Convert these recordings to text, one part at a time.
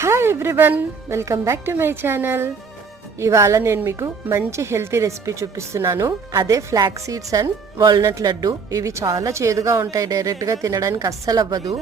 Hi everyone welcome back to my channel ఇవాళ నేను మీకు మంచి హెల్తీ రెసిపీ చూపిస్తున్నాను. అదే flax seeds and walnut laddu. ఇవి చాలా చేదుగా ఉంటాయి డైరెక్ట్గా తినడానికి అస్సలు అవ్వదు.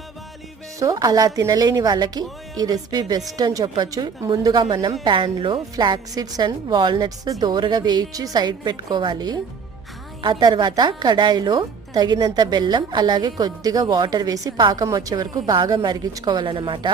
సో అలా తినలేని వాళ్ళకి ఈ రెసిపీ బెస్ట్ అని చెప్పొచ్చు. ముందుగా మనం ప్యాన్లో ఫ్లాక్ సీడ్స్ అండ్ వాల్నట్స్ దోరగా వేయించి సైడ్ పెట్టుకోవాలి. ఆ తర్వాత కడాయిలో తగినంత బెల్లం అలాగే కొద్దిగా వాటర్ వేసి పాకం వచ్చే వరకు బాగా మరిగించుకోవాలన్నమాట.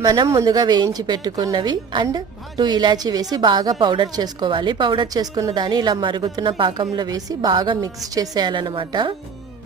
మనం ముందుగా వేయించి పెట్టుకున్నవి అండ్ టూ ఇలాచి వేసి బాగా పౌడర్ చేసుకోవాలి. పౌడర్ చేసుకున్న దాన్ని ఇలా మరుగుతున్న పాకంలో వేసి బాగా మిక్స్ చేసేయాలన్నమాట.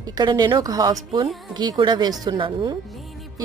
ఇక్కడ నేను ఒక హాఫ్ స్పూన్ గీ కూడా వేస్తున్నాను.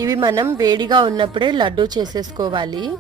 ఇవి మనం వేడిగా ఉన్నప్పుడే లడ్డు చేసేసుకోవాలి.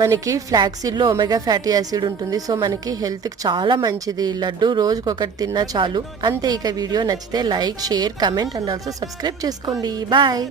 మనకి ఫ్లాక్సీడ్లో ఒమెగా ఫ్యాటీ యాసిడ్ ఉంటుంది. సో మనకి హెల్త్కి చాలా మంచిది. లడ్డు రోజుకొకటి తిన్నా చాలు. అంతే ఇక వీడియో నచ్చితే like share comment and also subscribe చేసుకోండి. బాయ్.